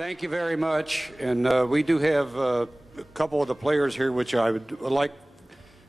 Thank you very much. And uh, we do have uh, a couple of the players here, which I would like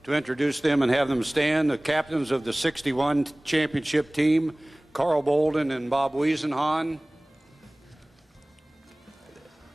to introduce them and have them stand. The captains of the 61 championship team, Carl Bouldin and Bob Wiesenhahn.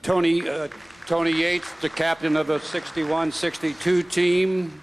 Tony, uh, Tony Yates, the captain of the 61-62 team.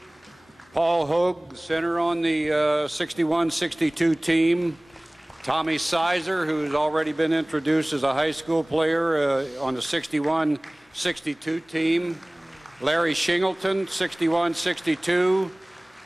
Paul Hogue, center on the 61-62 team. Tommy Sizer, who's already been introduced as a high school player uh, on the 61-62 team. Larry Shingleton, 61-62.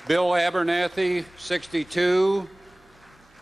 Bill Abernathy, 62.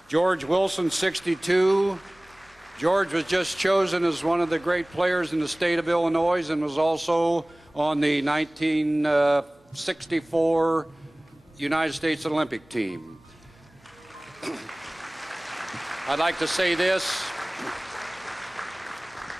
George Wilson, 62. George was just chosen as one of the great players in the state of Illinois and was also on the 1964 United States Olympic team. I'd like to say this.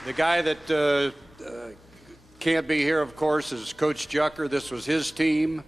The guy that uh, uh, can't be here, of course, is Coach Jucker. This was his team,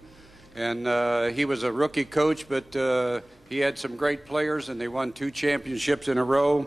and uh, he was a rookie coach, but uh, he had some great players, and they won two championships in a row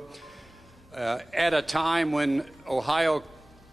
uh, at a time when Ohio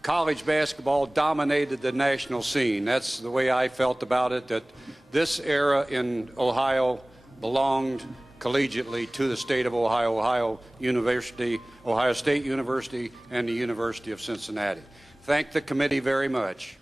college basketball dominated the national scene. That's the way I felt about it, that this era in Ohio belonged collegiately to the state of Ohio, Ohio University, Ohio State University, and the University of Cincinnati. Thank the committee very much.